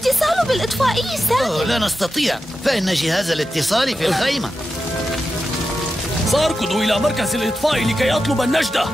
الاتصال بالإطفائي سامي لا نستطيع. فإن جهاز الاتصال في الخيمة. سأركض إلى مركز الإطفاء لكي أطلب النجدة.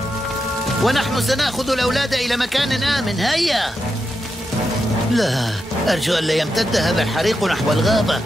ونحن سنأخذ الأولاد إلى مكان آمن. هيا. لا أرجو أن لا يمتد هذا الحريق نحو الغابة.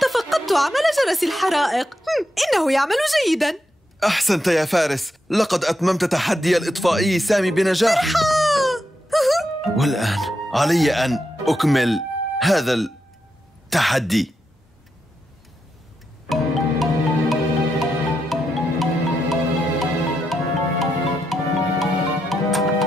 تفقدت عمل جرس الحرائق. إنه يعمل جيدا. أحسنت يا فارس. لقد أتممت تحدي الإطفائي سامي بنجاح. والآن علي أن أكمل هذا التحدي.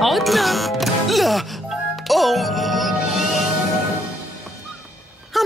عدنا. لا.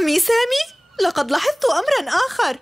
عمي سامي لقد لاحظت أمرا آخر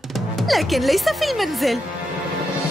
لكن ليس في المنزل.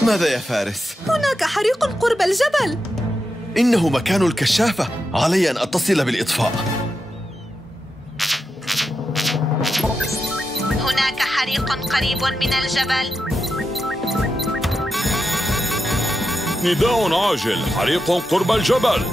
ماذا يا فارس؟ هناك حريق قرب الجبل. إنه مكان الكشافة. علي أن أتصل بالإطفاء. هناك حريق قريب من الجبل. نداء عاجل. حريق قرب الجبل.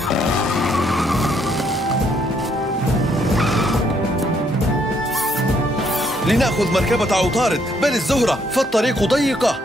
لنأخذ مركبة عطارد بل الزهرة فالطريق ضيقة.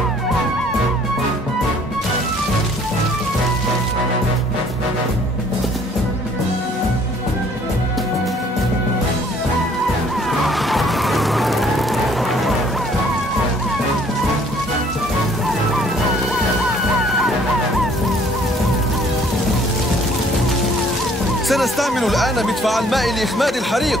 سنستعمل الآن مدفع الماء لإخماد الحريق.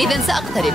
إذا سأقترب.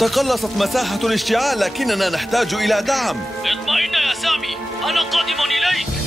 تقلصت مساحة الاشتعال لكننا نحتاج إلى دعم. اطمئن يا سامي. أنا قادم إليك.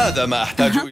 هذا ما أحتاج إليه.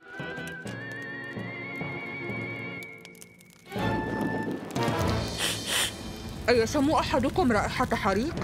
أيشم أحدكم رائحة حريق؟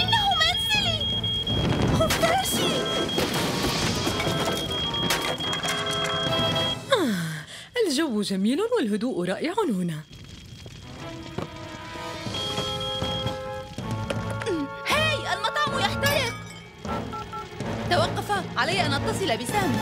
إنه منزلي! خفاشي الجو جميل والهدوء رائع هنا. علي أن أتصل بسامي.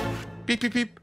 بيب بيب بيب.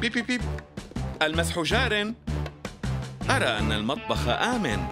بيب بيب بيب. المسح جار. أرى أن المطبخ آمن.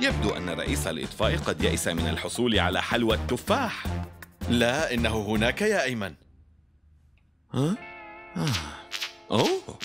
يبدو أن رئيس الإطفاء قد يئس من الحصول على حلوى التفاح. لا إنه هناك يا أيمن. ها؟ آه. أوه.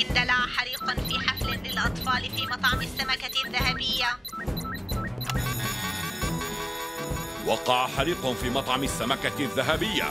اندلع حريق في حفل للأطفال في مطعم السمكة الذهبية. وقع حريق في مطعم السمكة الذهبية.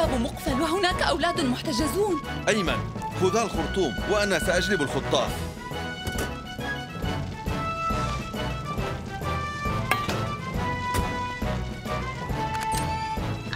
الباب مقفل وهناك أولاد محتجزون. أيمن خذا الخرطوم وأنا سأجلب الخطاف.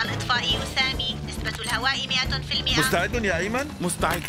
الإطفائي سامي نسبة الهواء 100% مستعد يا أيمن؟ مستعد.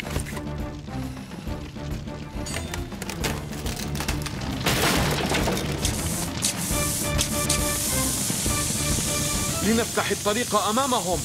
لنفتح الطريق أمامهم.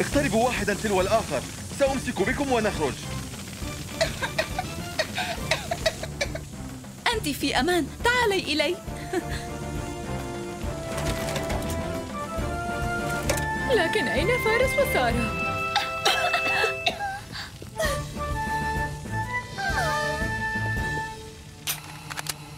اقتربوا واحدا تلو الآخر. سأمسك بكم ونخرج. أنت في أمان. تعالي إلي. لكن أين فارس وسارة؟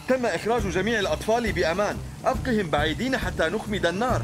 تم إخراج جميع الأطفال بأمان. أبقهم بعيدين حتى نخمد النار.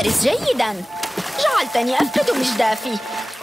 احترس جيدا. جعلتني أفقد مجدافي.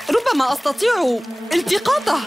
ربما أستطيع التقاطه.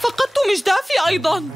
فقدت مجدافي أيضا.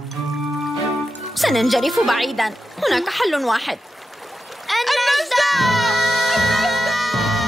سننجرف بعيدا. هناك حل واحد. النجدة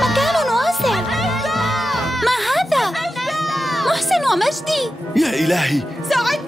مكان واسع. ما هذا؟ محسن ومجدي. يا إلهي! ساعدنا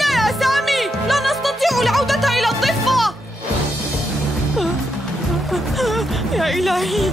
يا إلهي.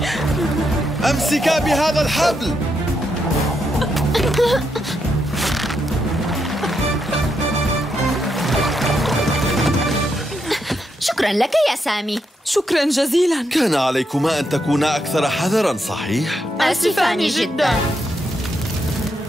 أمسكا بهذا الحبل. شكرا لك يا سامي. شكرا جزيلا. كان عليكما أن تكونا أكثر حذرا صحيح؟ آسفان جدا.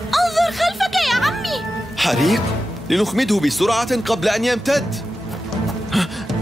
انظر خلفك يا عمي. حريق لنخمده بسرعة قبل أن يمتد.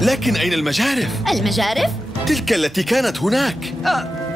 لكن أين المجارف؟ المجارف؟ تلك التي كانت هناك. أه،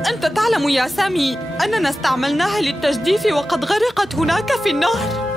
أنت تعلم يا سامي أننا استعملناها للتجديف وقد غرقت هناك في النهر.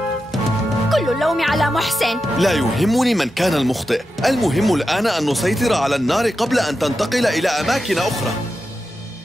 كل اللوم على محسن. لا يهمني من كان المخطئ. المهم الآن أن نسيطر على النار قبل أن تنتقل إلى أماكن أخرى.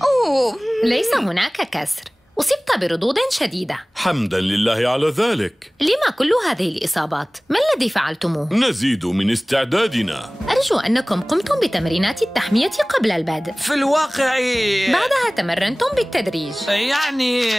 أوه ليس هناك كسر. أصبت بردود شديدة. حمدا لله على ذلك. لما كل هذه الإصابات؟ ما الذي فعلتموه؟ نزيد من استعدادنا. أرجو أنكم قمتم بتمرينات التحمية قبل البدء. في الواقع بعدها تمرنتم بالتدريج. يعني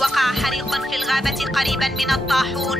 وقع حريق في الغابة قريبا من الطاحون.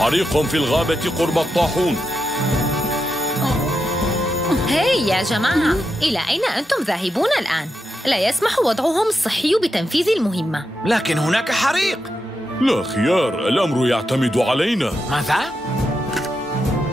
حريق في الغابة قرب الطاحون. هاي يا جماعة إلى أين أنتم ذاهبون الآن؟ لا يسمح وضعهم الصحي بتنفيذ المهمة. لكن هناك حريق. لا خيار الأمر يعتمد علينا. ماذا؟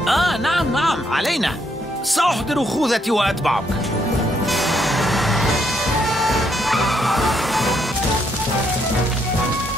آه نعم نعم علينا. سأحضر خوذتي وأتبعك.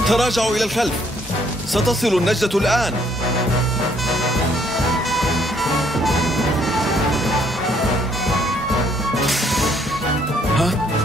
تراجعوا إلى الخلف. ستصل النجدة الآن.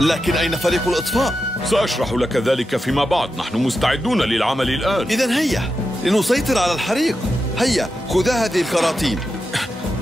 لكن أين فريق الإطفاء؟ سأشرح لك ذلك فيما بعد. نحن مستعدون للعمل الآن. إذا هيا لنسيطر على الحريق. هيا خذا هذه الكراتين.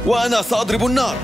وأنا سأضرب النار.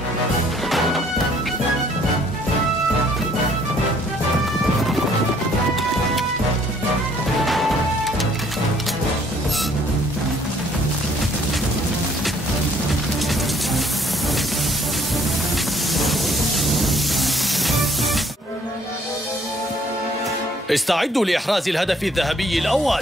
استعدوا لإحراز الهدف الذهبي الأول.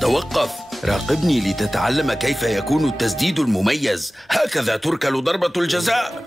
توقف. راقبني لتتعلم كيف يكون التسديد المميز. هكذا تركل ضربة الجزاء.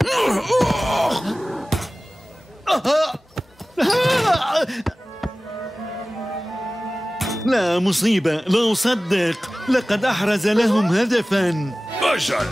لا مصيبة لا أصدق. لقد أحرز لهم هدفا. أجل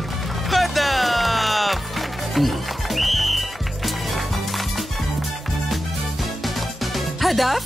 هدف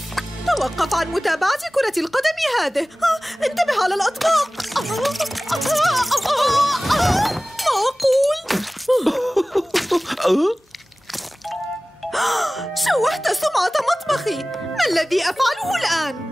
توقف عن متابعة كرة القدم هذه. آه، انتبه على الأطباق. ما أقول؟ شوهت سمعة مطبخي؟ ما الذي أفعله الآن؟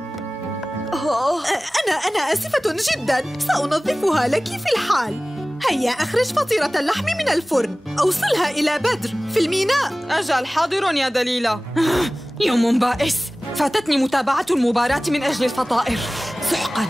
أنا أنا آسفة جدا. سأنظفها لك في الحال. هيا أخرج فطيرة اللحم من الفرن. أوصلها إلى بدر. في الميناء. أجل حاضر يا دليلة. يوم بائس. فاتتني متابعة المباراة من أجل الفطائر. سحقا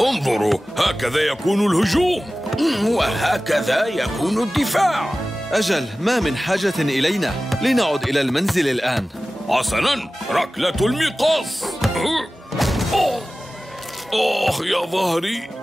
انظروا هكذا يكون الهجوم. وهكذا يكون الدفاع. أجل ما من حاجة إلينا؟ لنعد إلى المنزل الآن. حسنا ركلة المقاص أوه يا ظهري.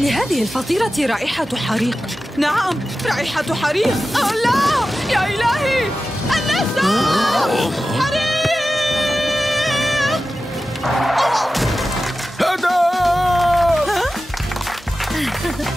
لهذه الفطيرة رائحة حريق. نعم رائحة حريق. أو لا يا إلهي النساء حريق.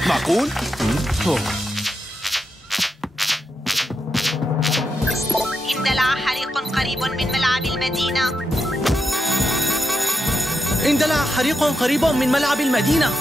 معقول؟ أوه. اندلع حريق قريب من ملعب المدينة. اندلع حريق قريب من ملعب المدينة.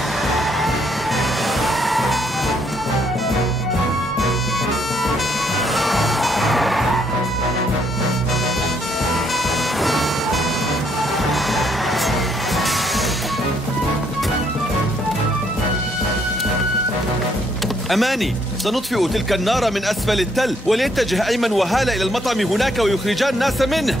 أماني سنطفئ تلك النار من أسفل التل وليتجه أيمن وهالة إلى المطعم هناك ويخرجا الناس منه.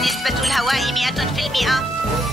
نسبة الهواء 100%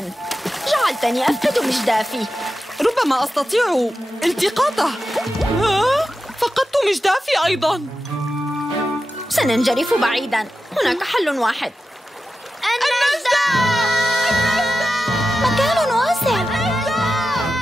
جدا جعلتني أفقد مجدافي. ربما أستطيع التقاطه. فقدت مجدافي أيضا. سننجرف بعيدا. هناك حل واحد. النجدة! مكان واسع.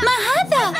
ما هذا؟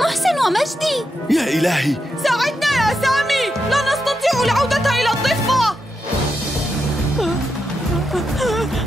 محسن ومجدي. يا إلهي! ساعدنا يا سامي. لا نستطيع العودة إلى الضفة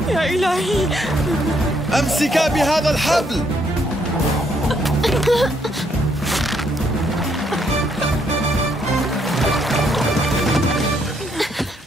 يا إلهي! أمسكا بهذا الحبل.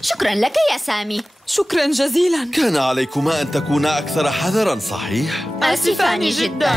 شكرا لك يا سامي. شكرا جزيلا. كان عليكما أن تكونا أكثر حذرا صحيح؟ آسفان جدا.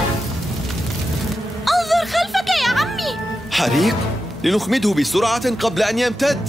انظر خلفك يا عمي. حريق لنخمده بسرعة قبل أن يمتد.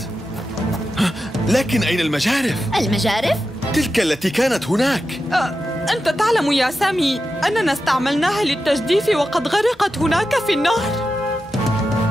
لكن أين المجارف؟ المجارف؟ تلك التي كانت هناك. أه، أنت تعلم يا سامي أننا استعملناها للتجديف وقد غرقت هناك في النهر.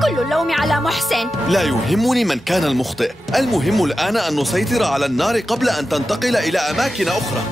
كل اللوم على محسن. لا يهمني من كان المخطئ. المهم الآن أن نسيطر على النار قبل أن تنتقل إلى أماكن أخرى.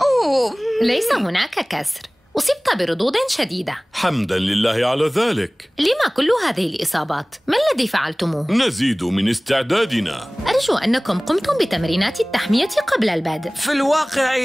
أوه. ليس هناك كسر. أصبت بردود شديدة. حمدا لله على ذلك. لما كل هذه الإصابات؟ ما الذي فعلتموه؟ نزيد من استعدادنا. أرجو أنكم قمتم بتمرينات التحمية قبل البدء. في الواقع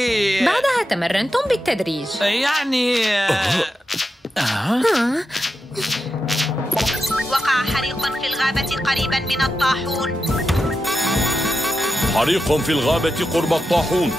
بعدها تمرنتم بالتدريج. يعني آه. وقع حريق في الغابة قريبا من الطاحون. حريق في الغابة قرب الطاحون.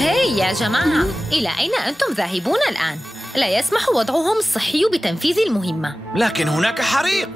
هاي يا جماعة. إلى أين أنتم ذاهبون الآن؟ لا يسمح وضعهم الصحي بتنفيذ المهمة. لكن هناك حريق.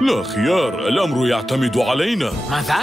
لا خيار الأمر يعتمد علينا. ماذا؟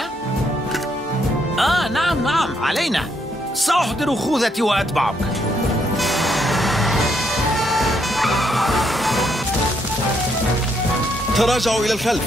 آه نعم نعم علينا. سأحضر خوذتي وأتبعك. تراجعوا إلى الخلف.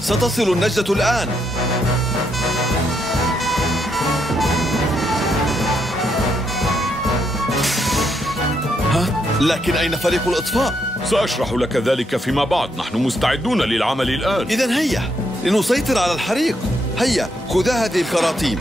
ستصل النجدة الآن. لكن أين فريق الإطفاء؟ سأشرح لك ذلك فيما بعد. نحن مستعدون للعمل الآن. إذا هيا لنسيطر على الحريق. هيا خذا هذه الخراطيم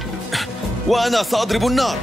وأنا سأضرب النار.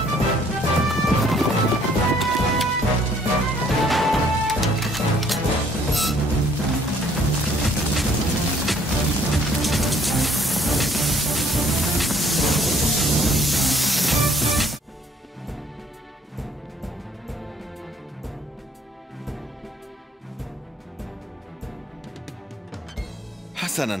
حسنا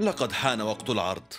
لقد حان وقت العرض.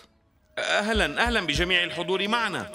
أهلا أهلا بجميع الحضور معنا.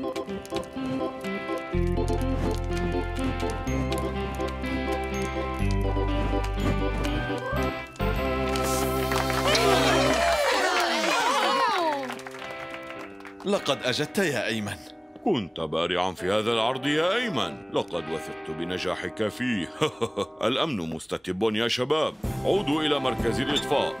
لقد أجدت يا أيمن. كنت بارعا في هذا العرض يا أيمن. لقد وثقت بنجاحك فيه. الأمن مستتب يا شباب. عودوا إلى مركز الإطفاء.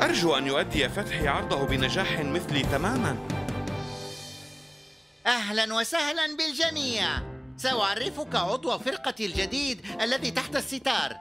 أرجو أن يؤدي فتحي عرضه بنجاح مثلي تماما. أهلا وسهلا بالجميع. سأعرفك عضو فرقتي الجديد الذي تحت الستار.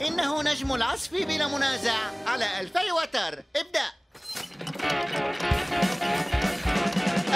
إنه نجم العصف بلا منازع. على ألفي وتر. ابدأ.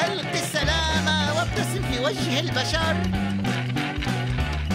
ألق السلام وابتسم في وجه البشر.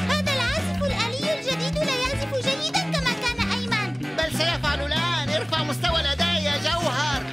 هذا العازف الآلي الجديد لا يعزف جيدا كما كان أيمن. بل سيفعل الآن ارفع مستوى الأداء يا جوهر.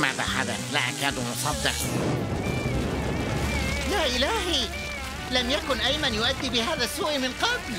ماذا حدث؟ لا أكاد أصدق. يا إلهي لم يكن أيمن يؤدي بهذا السوء من قبل.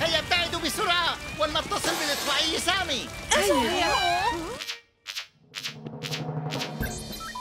هيا ابتعدوا بسرعة ولنتصل بالإطفائي سامي.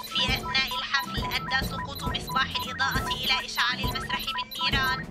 في أثناء الحفل أدى سقوط مصباح الإضاءة إلى إشعال المسرح بالنيران.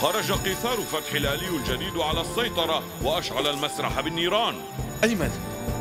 خرج قيثار فتح الآلي الجديد على السيطرة وأشعل المسرح بالنيران. أيمن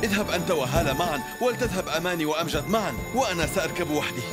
اذهب أنت وهالة معا ولتذهب أماني وأمجد معا وأنا سأركب وحدي.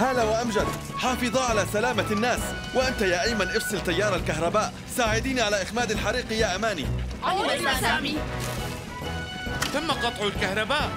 هالة وأمجد. حافظا على سلامة الناس. وأنت يا أيمن افصل تيار الكهرباء. ساعديني على إخماد الحريق يا أماني. علمنا سامي. تم قطع الكهرباء.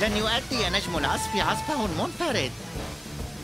لن يؤدي نجم العصف عزفه المنفرد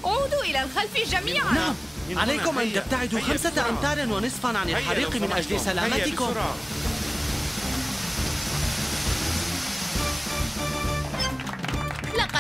عودوا إلى الخلف جميعا. نعم. عليكم أن تبتعدوا خمسة أمتار ونصفا عن الحريق من أجل سلامتكم.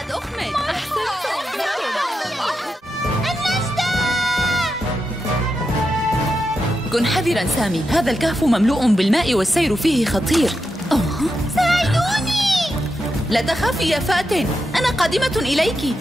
لقد أخمد أحسنت كن حذرا سامي. هذا الكهف مملوء بالماء والسير فيه خطير. أوه. ساعدوني. لا تخافي يا فاتن. أنا قادمة إليك.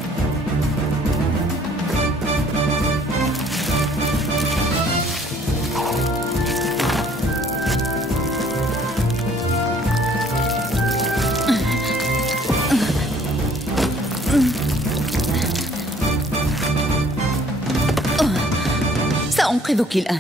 سأنقذك الآن.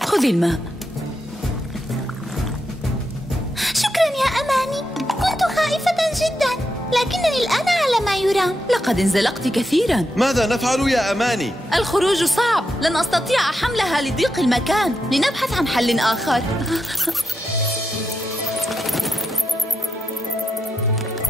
خذي الماء. شكرا يا أماني. كنت خائفة جدا لكنني الآن على ما يرام. لقد انزلقت كثيرا. ماذا نفعل يا أماني؟ الخروج صعب. لن أستطيع حملها لضيق المكان. لنبحث عن حل آخر.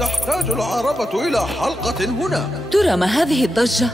تحتاج العربة إلى حلقة هنا. ترى ما هذه الضجة؟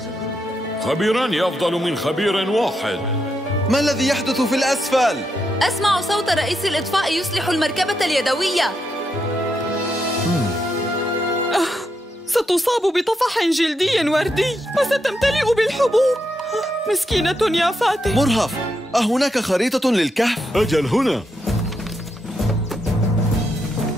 خبيران أفضل من خبير واحد. ما الذي يحدث في الأسفل؟ أسمع صوت رئيس الإطفاء يصلح المركبة اليدوية. ستصاب بطفح جلدي وردي وستمتلئ بالحبوب. مسكينة يا فاتن مرهف أهناك خريطة للكهف؟ أجل هنا.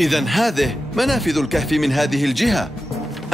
إذا هذه منافذ الكهف من هذه الجهة.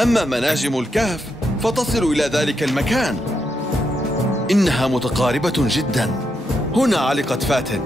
أما مناجم الكهف فتصل إلى ذلك المكان. إنها متقاربة جدا هنا علقت فاتن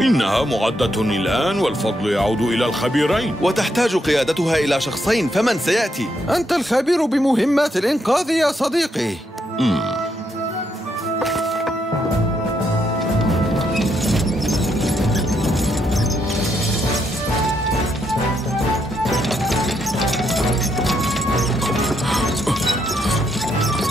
إنها معدة الآن والفضل يعود إلى الخبيرين وتحتاج قيادتها إلى شخصين فمن سيأتي؟ أنت الخبير بمهمات الإنقاذ يا صديقي مم.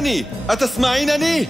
أماني أتسمعينني؟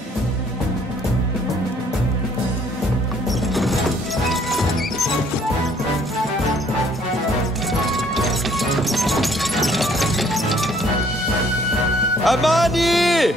أماني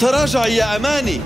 تراجعي يا أماني.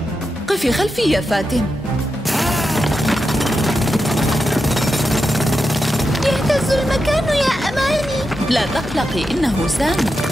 قفي خلفي يا فاتن. يهتز المكان يا أماني. لا تقلقي إنه سامي.